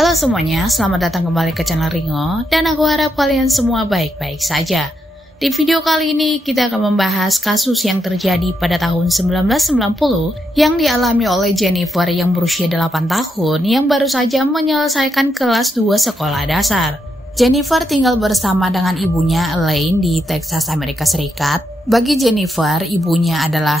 Halo semuanya, selamat datang kembali ke channel Ringo dan aku harap kalian semua baik-baik saja. Di video kali ini kita akan membahas kasus yang terjadi pada tahun 1990 yang dialami oleh Jennifer yang berusia 8 tahun yang baru saja menyelesaikan kelas 2 sekolah dasar. Jennifer tinggal bersama dengan ibunya Elaine di Texas, Amerika Serikat. Bagi Jennifer, ibunya adalah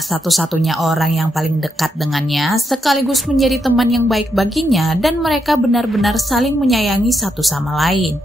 satu-satunya orang yang paling dekat dengannya, sekaligus menjadi teman yang baik baginya, dan mereka benar-benar saling menyayangi satu sama lain.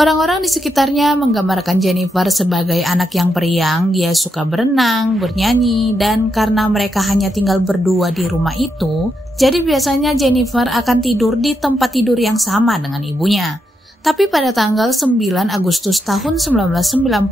Orang-orang di sekitarnya menggambarkan Jennifer sebagai anak yang periang, dia suka berenang, bernyanyi, dan karena mereka hanya tinggal berdua di rumah itu, jadi biasanya Jennifer akan tidur di tempat tidur yang sama dengan ibunya. Tapi pada tanggal 9 Agustus tahun 1990,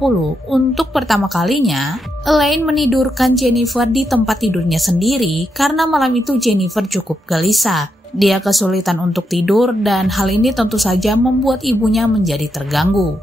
untuk pertama kalinya, Elaine menidurkan Jennifer di tempat tidurnya sendiri karena malam itu Jennifer cukup gelisah. Dia kesulitan untuk tidur dan hal ini tentu saja membuat ibunya menjadi terganggu.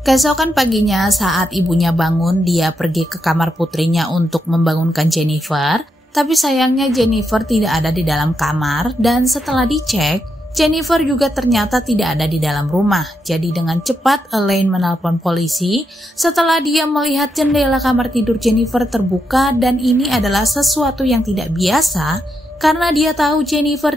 Keesokan paginya saat ibunya bangun, dia pergi ke kamar putrinya untuk membangunkan Jennifer, tapi sayangnya Jennifer tidak ada di dalam kamar dan setelah dicek, Jennifer juga ternyata tidak ada di dalam rumah, jadi dengan cepat Elaine menelpon polisi setelah dia melihat jendela kamar tidur Jennifer terbuka dan ini adalah sesuatu yang tidak biasa karena dia tahu Jennifer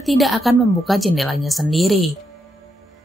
tidak akan membuka jendelanya sendiri.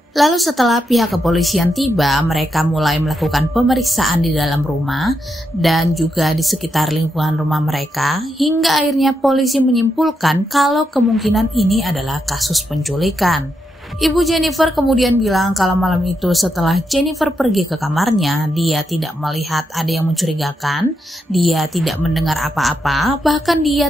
Lalu setelah pihak kepolisian tiba, mereka mulai melakukan pemeriksaan di dalam rumah dan juga di sekitar lingkungan rumah mereka hingga akhirnya polisi menyimpulkan kalau kemungkinan ini adalah kasus penculikan. Ibu Jennifer kemudian bilang kalau malam itu setelah Jennifer pergi ke kamarnya, dia tidak melihat ada yang mencurigakan, dia tidak mendengar apa-apa, bahkan dia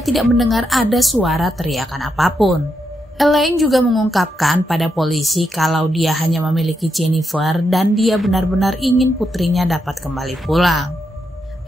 tidak mendengar ada suara teriakan apa pun. Elaine juga mengungkapkan pada polisi kalau dia hanya memiliki Jennifer dan dia benar-benar ingin putrinya dapat kembali pulang.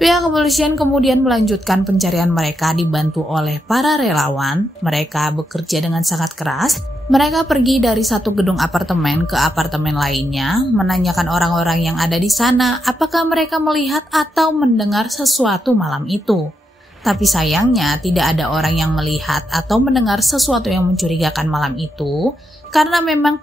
Pihak kepolisian kemudian melanjutkan pencarian mereka dibantu oleh para relawan. Mereka bekerja dengan sangat keras. Mereka pergi dari satu gedung apartemen ke apartemen lainnya, menanyakan orang-orang yang ada di sana apakah mereka melihat atau mendengar sesuatu malam itu. Tapi sayangnya tidak ada orang yang melihat atau mendengar sesuatu yang mencurigakan malam itu karena memang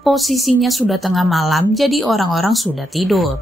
posisinya sudah tengah malam jadi orang-orang sudah tidur.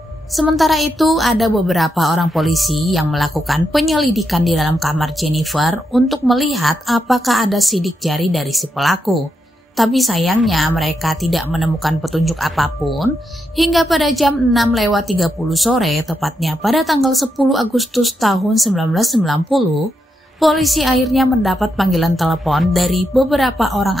Sementara itu ada beberapa orang polisi yang melakukan penyelidikan di dalam kamar Jennifer untuk melihat apakah ada sidik jari dari si pelaku. Tapi sayangnya mereka tidak menemukan petunjuk apa pun hingga pada jam 6 lewat 30 sore tepatnya pada tanggal 10 Agustus tahun 1990 polisi akhirnya mendapat panggilan telepon dari beberapa orang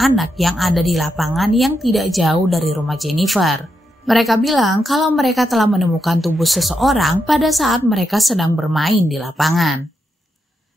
anak yang ada di lapangan yang tidak jauh dari rumah Jennifer. Mereka bilang kalau mereka telah menemukan tubuh seseorang pada saat mereka sedang bermain di lapangan.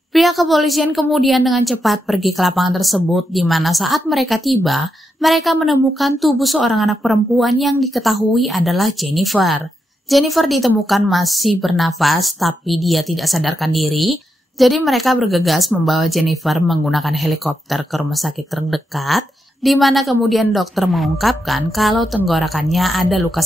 Pihak kepolisian kemudian dengan cepat pergi ke lapangan tersebut di mana saat mereka tiba, mereka menemukan tubuh seorang anak perempuan yang diketahui adalah Jennifer. Jennifer ditemukan masih bernafas tapi dia tidak sadarkan diri, jadi mereka bergegas membawa Jennifer menggunakan helikopter ke rumah sakit terdekat, di mana kemudian dokter mengungkapkan kalau tenggorokannya ada luka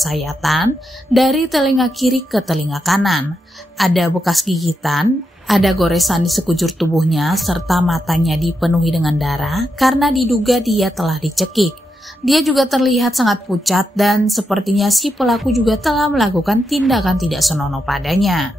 sayatan dari telinga kiri ke telinga kanan. Ada bekas gigitan, ada goresan di sekujur tubuhnya serta matanya dipenuhi dengan darah karena diduga dia telah dicekik. Dia juga terlihat sangat pucat dan sepertinya si pelaku juga telah melakukan tindakan tidak senonoh padanya.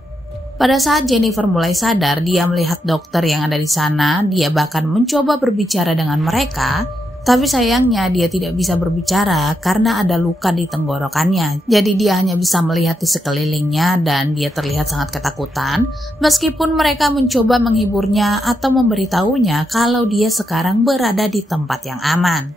Pada saat Jennifer mulai sadar, dia melihat dokter yang ada di sana. Dia bahkan mencoba berbicara dengan mereka, tapi sayangnya dia tidak bisa berbicara karena ada luka di tenggorokannya. Jadi dia hanya bisa melihat di sekelilingnya dan dia terlihat sangat ketakutan meskipun mereka mencoba menghiburnya atau memberitahunya kalau dia sekarang berada di tempat yang aman.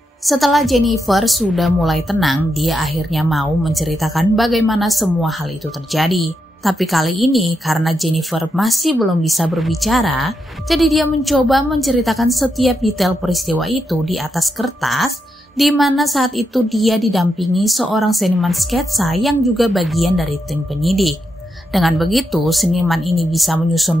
Setelah Jennifer sudah mulai tenang, dia akhirnya mau menceritakan bagaimana semua hal itu terjadi. Tapi kali ini karena Jennifer masih belum bisa berbicara, jadi dia mencoba menceritakan setiap detail peristiwa itu di atas kertas, di mana saat itu dia didampingi seorang seniman sketsa yang juga bagian dari tim penyidik. Dengan begitu, seniman ini bisa menyusun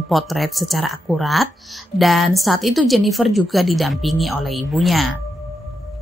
potret secara akurat, dan saat itu Jennifer juga didampingi oleh ibunya.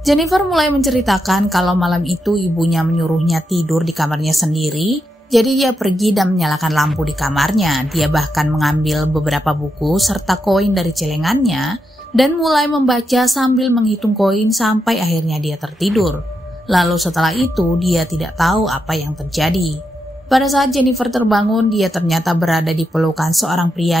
Jennifer mulai menceritakan kalau malam itu ibunya menyuruhnya tidur di kamarnya sendiri jadi dia pergi dan menyalakan lampu di kamarnya. Dia bahkan mengambil beberapa buku serta koin dari celengannya dan mulai membaca sambil menghitung koin sampai akhirnya dia tertidur. Lalu setelah itu dia tidak tahu apa yang terjadi. Pada saat Jennifer terbangun, dia ternyata berada di pelukan seorang pria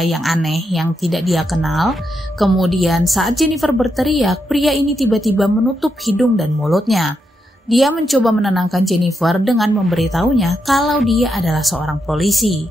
yang aneh yang tidak dia kenal. Kemudian saat Jennifer berteriak, pria ini tiba-tiba menutup hidung dan mulutnya. Dia mencoba menenangkan Jennifer dengan memberitahunya kalau dia adalah seorang polisi.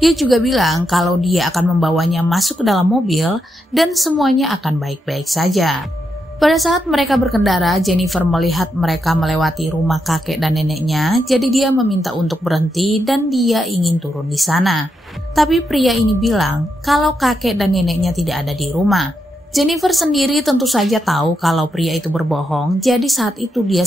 Dia juga bilang kalau dia akan membawanya masuk ke dalam mobil dan semuanya akan baik-baik saja. Pada saat mereka berkendara, Jennifer melihat mereka melewati rumah kakek dan neneknya, jadi dia meminta untuk berhenti dan dia ingin turun di sana. Tapi pria ini bilang kalau kakek dan neneknya tidak ada di rumah. Jennifer sendiri tentu saja tahu kalau pria itu berbohong, jadi saat itu dia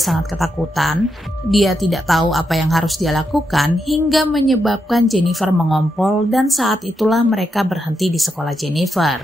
sangat ketakutan. Dia tidak tahu apa yang harus dia lakukan hingga menyebabkan Jennifer mengompol dan saat itulah mereka berhenti di sekolah Jennifer.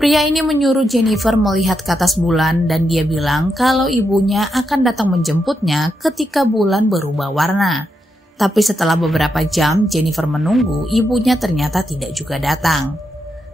Pria ini menyuruh Jennifer melihat ke atas bulan dan dia bilang kalau ibunya akan datang menjemputnya ketika bulan berubah warna. Tapi setelah beberapa jam Jennifer menunggu, ibunya ternyata tidak juga datang.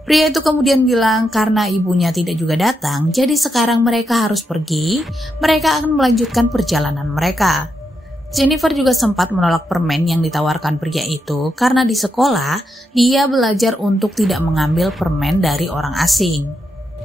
Pria itu kemudian bilang karena ibunya tidak juga datang, jadi sekarang mereka harus pergi, mereka akan melanjutkan perjalanan mereka. Jennifer juga sempat menolak permen yang ditawarkan pria itu karena di sekolah dia belajar untuk tidak mengambil permen dari orang asing.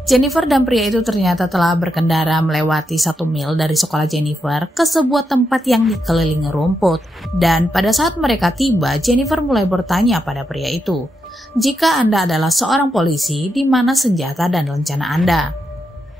Jennifer dan pria itu ternyata telah berkendara melewati satu mil dari sekolah Jennifer ke sebuah tempat yang dikelilingi rumput. Dan pada saat mereka tiba, Jennifer mulai bertanya pada pria itu, jika Anda adalah seorang polisi, di mana senjata dan rencana Anda?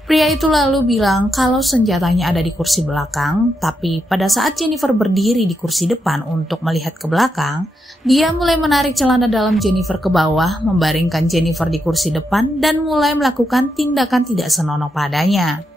Pria itu lalu bilang kalau senjatanya ada di kursi belakang, tapi pada saat Jennifer berdiri di kursi depan untuk melihat ke belakang, dia mulai menarik celana dalam Jennifer ke bawah, membaringkan Jennifer di kursi depan, dan mulai melakukan tindakan tidak senonoh padanya.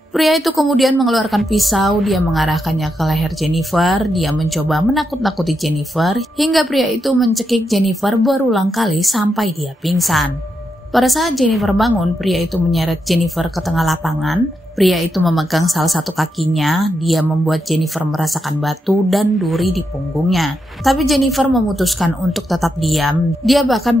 Pria itu kemudian mengeluarkan pisau, dia mengarahkannya ke leher Jennifer, dia mencoba menakut-nakuti Jennifer, hingga pria itu mencekik Jennifer berulang kali sampai dia pingsan. Pada saat Jennifer bangun, pria itu menyeret Jennifer ke tengah lapangan. Pria itu memegang salah satu kakinya, dia membuat Jennifer merasakan batu dan duri di punggungnya. Tapi Jennifer memutuskan untuk tetap diam, dia bahkan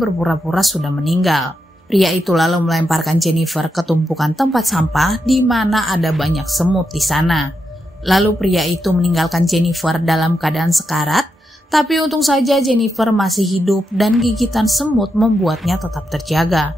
berpura-pura sudah meninggal. Pria itu lalu melemparkan Jennifer ke tumpukan tempat sampah di mana ada banyak semut di sana. Lalu pria itu meninggalkan Jennifer dalam keadaan sekarat, tapi untung saja Jennifer masih hidup dan gigitan semut membuatnya tetap terjaga.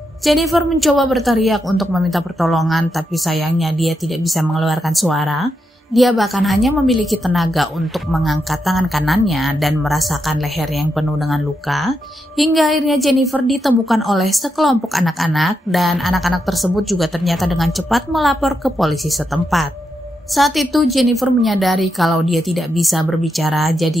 Jennifer mencoba berteriak untuk meminta pertolongan, tapi sayangnya dia tidak bisa mengeluarkan suara. Dia bahkan hanya memiliki tenaga untuk mengangkat tangan kanannya dan merasakan leher yang penuh dengan luka, hingga akhirnya Jennifer ditemukan oleh sekelompok anak-anak dan anak-anak tersebut juga ternyata dengan cepat melapor ke polisi setempat. Saat itu Jennifer menyadari kalau dia tidak bisa berbicara jadi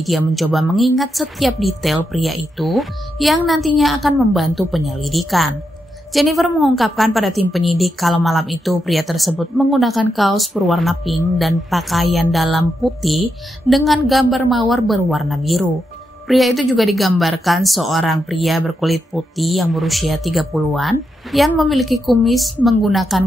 dia mencoba mengingat setiap detail pria itu yang nantinya akan membantu penyelidikan. Jennifer mengungkapkan pada tim penyidik kalau malam itu pria tersebut menggunakan kaos berwarna pink dan pakaian dalam putih dengan gambar mawar berwarna biru. Pria itu juga digambarkan seorang pria berkulit putih yang berusia 30-an yang memiliki kumis menggunakan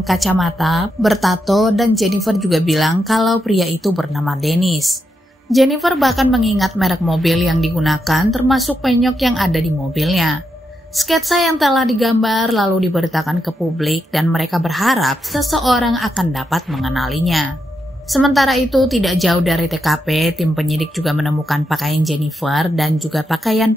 kacamata, bertato, dan Jennifer juga bilang kalau pria itu bernama Dennis. Jennifer bahkan mengingat merek mobil yang digunakan termasuk penyok yang ada di mobilnya. Sketsa yang telah digambar lalu diberitakan ke publik dan mereka berharap seseorang akan dapat mengenalinya. Sementara itu, tidak jauh dari TKP, tim penyidik juga menemukan pakaian Jennifer dan juga pakaian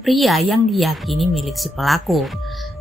pria yang diyakini milik si pelaku.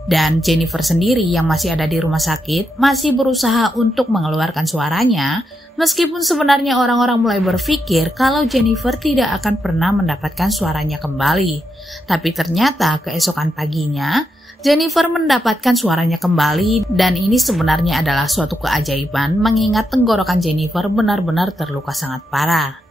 Dan Jennifer sendiri yang masih ada di rumah sakit masih berusaha untuk mengeluarkan suaranya, meskipun sebenarnya orang-orang mulai berpikir kalau Jennifer tidak akan pernah mendapatkan suaranya kembali. Tapi ternyata keesokan paginya, Jennifer mendapatkan suaranya kembali dan ini sebenarnya adalah suatu keajaiban mengingat tenggorokan Jennifer benar-benar terluka sangat parah.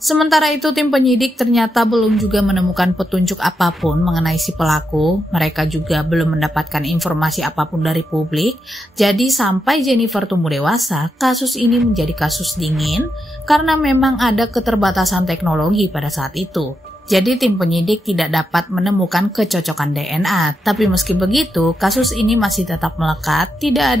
Sementara itu tim penyidik ternyata belum juga menemukan petunjuk apa pun mengenai si pelaku. Mereka juga belum mendapatkan informasi apa pun dari publik. Jadi sampai Jennifer tumbuh dewasa, kasus ini menjadi kasus dingin karena memang ada keterbatasan teknologi pada saat itu. Jadi tim penyidik tidak dapat menemukan kecocokan DNA. Tapi meski begitu, kasus ini masih tetap melekat, tidak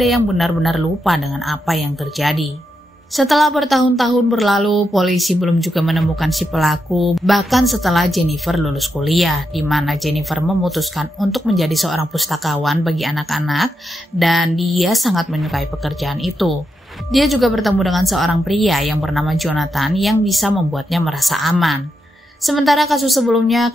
ada yang benar-benar lupa dengan apa yang terjadi. Setelah bertahun-tahun berlalu, polisi belum juga menemukan si pelaku, bahkan setelah Jennifer lulus kuliah, di mana Jennifer memutuskan untuk menjadi seorang pustakawan bagi anak-anak, dan dia sangat menyukai pekerjaan itu. Dia juga bertemu dengan seorang pria yang bernama Jonathan yang bisa membuatnya merasa aman. Sementara kasus sebelumnya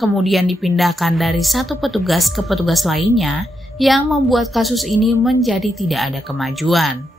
kemudian dipindahkan dari satu petugas ke petugas lainnya yang membuat kasus ini menjadi tidak ada kemajuan.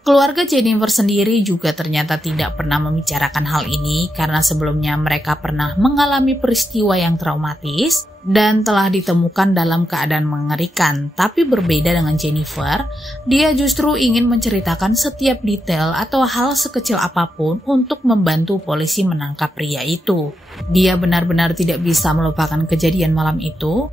Keluarga Jennifer sendiri juga ternyata tidak pernah membicarakan hal ini karena sebelumnya mereka pernah mengalami peristiwa yang traumatis dan telah ditemukan dalam keadaan mengerikan. Tapi berbeda dengan Jennifer, dia justru ingin menceritakan setiap detail atau hal sekecil apa pun untuk membantu polisi menangkap pria itu. Dia benar-benar tidak bisa melupakan kejadian malam itu,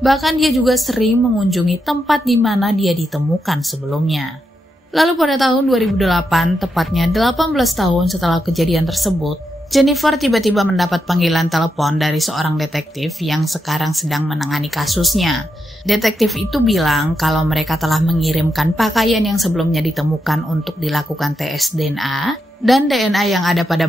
bahkan dia juga sering mengunjungi tempat di mana dia ditemukan sebelumnya. Lalu pada tahun 2008, tepatnya 18 tahun setelah kejadian tersebut, Jennifer tiba-tiba mendapat panggilan telepon dari seorang detektif yang sekarang sedang menangani kasusnya. Detektif itu bilang kalau mereka telah mengirimkan pakaian yang sebelumnya ditemukan untuk dilakukan tes DNA, dan DNA yang ada pada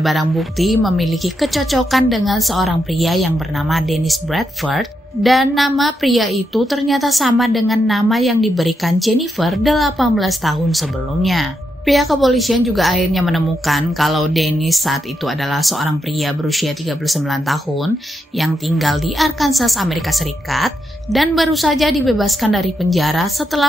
barang bukti memiliki kecocokan dengan seorang pria yang bernama Dennis Bradford dan nama pria itu ternyata sama dengan nama yang diberikan Jennifer 18 tahun sebelumnya. Pihak kepolisian juga akhirnya menemukan kalau Dennis saat itu adalah seorang pria berusia 39 tahun yang tinggal di Arkansas, Amerika Serikat dan baru saja dibebaskan dari penjara setelah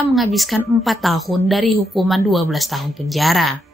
menghabiskan 4 tahun dari hukuman 12 tahun penjara.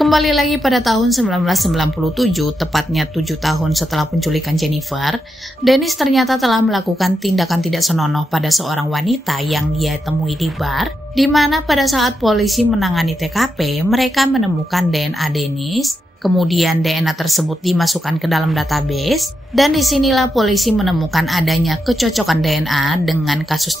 Kembali lagi pada tahun 1997, tepatnya tujuh tahun setelah penculikan Jennifer, Dennis ternyata telah melakukan tindakan tidak senonoh pada seorang wanita yang dia temui di bar, di mana pada saat polisi menangani TKP, mereka menemukan DNA Dennis Kemudian DNA tersebut dimasukkan ke dalam database dan di sinilah polisi menemukan adanya kecocokan DNA dengan kasus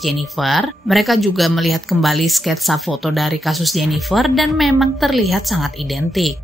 Jennifer. Mereka juga melihat kembali sketsa foto dari kasus Jennifer dan memang terlihat sangat identik.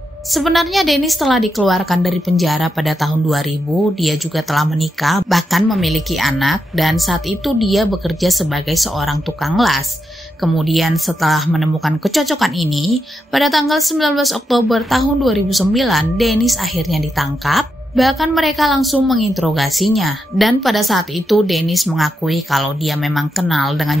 Sebenarnya Dennis telah dikeluarkan dari penjara pada tahun 2000, dia juga telah menikah, bahkan memiliki anak, dan saat itu dia bekerja sebagai seorang tukang las. Kemudian setelah menemukan kecocokan ini, pada tanggal 19 Oktober tahun 2009, Dennis akhirnya ditangkap. Bahkan mereka langsung menginterogasinya, dan pada saat itu Dennis mengakui kalau dia memang kenal dengan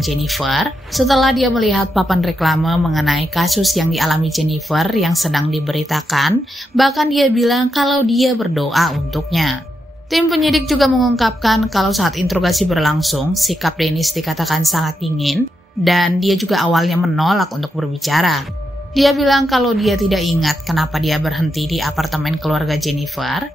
Jennifer. Setelah dia melihat papan reklame mengenai kasus yang dialami Jennifer yang sedang diberitakan, bahkan dia bilang kalau dia berdoa untuknya. Tim penyidik juga mengungkapkan kalau saat interogasi berlangsung, sikap Dennis dikatakan sangat dingin, dan dia juga awalnya menolak untuk berbicara. Dia bilang kalau dia tidak ingat kenapa dia berhenti di apartemen keluarga Jennifer,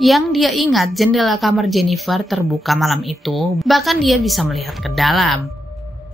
yang dia ingat jendela kamar Jennifer terbuka malam itu, bahkan dia bisa melihat ke dalam.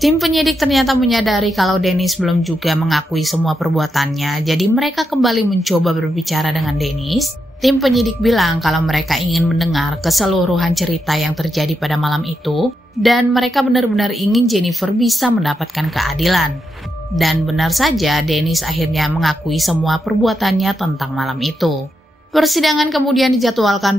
Tim penyidik ternyata menyadari kalau Dennis belum juga mengakui semua perbuatannya, jadi mereka kembali mencoba berbicara dengan Dennis. Tim penyidik bilang kalau mereka ingin mendengar keseluruhan cerita yang terjadi pada malam itu, dan mereka benar-benar ingin Jennifer bisa mendapatkan keadilan. Dan benar saja, Dennis akhirnya mengakui semua perbuatannya tentang malam itu. Persidangan kemudian dijadwalkan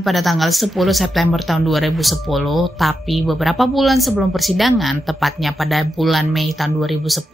pada tanggal 10 September tahun 2010, tapi beberapa bulan sebelum persidangan, tepatnya pada bulan Mei tahun 2010,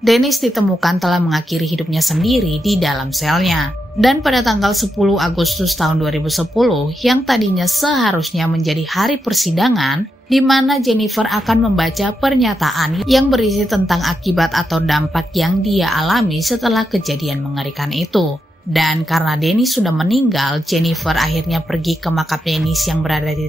Dennis ditemukan telah mengakhiri hidupnya sendiri di dalam selnya. Dan pada tanggal 10 Agustus tahun 2010, yang tadinya seharusnya menjadi hari persidangan, di mana Jennifer akan membaca pernyataan yang berisi tentang akibat atau dampak yang dia alami setelah kejadian mengerikan itu. Dan karena Dennis sudah meninggal, Jennifer akhirnya pergi ke makam Dennis yang berada di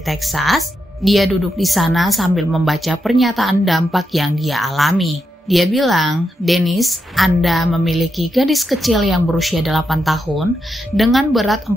Texas. Dia duduk di sana sambil membaca pernyataan dampak yang dia alami. Dia bilang, Dennis, Anda memiliki gadis kecil yang berusia 8 tahun dengan berat 45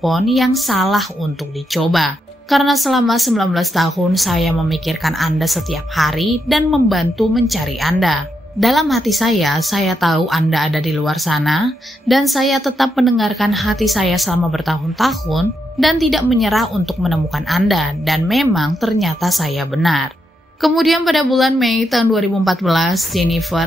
pon yang salah untuk dicoba. Karena selama 19 tahun saya memikirkan Anda setiap hari dan membantu mencari Anda. Dalam hati saya, saya tahu Anda ada di luar sana, dan saya tetap mendengarkan hati saya selama bertahun-tahun dan tidak menyerah untuk menemukan Anda, dan memang ternyata saya benar. Kemudian pada bulan Mei tahun 2014, Jennifer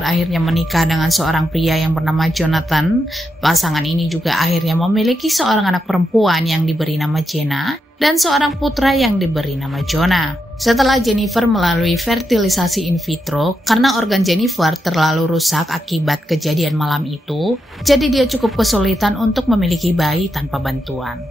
akhirnya menikah dengan seorang pria yang bernama Jonathan. Pasangan ini juga akhirnya memiliki seorang anak perempuan yang diberi nama Jenna dan seorang putra yang diberi nama Jonah. Setelah Jennifer melalui fertilisasi in vitro, karena organ Jennifer terlalu rusak akibat kejadian malam itu, jadi dia cukup kesulitan untuk memiliki bayi tanpa bantuan.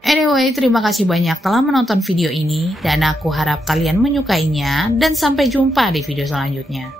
Anyway, terima kasih banyak telah menonton video ini, dan aku harap kalian menyukainya, dan sampai jumpa di video selanjutnya.